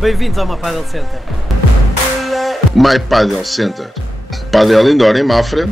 Bem-vindos ao My Padel Center. My Padel Center. Padel Indoor em Mafra.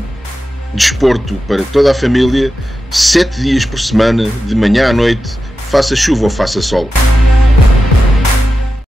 Desporto para toda a família. 7 dias por semana, de manhã à noite, faça chuva ou faça sol.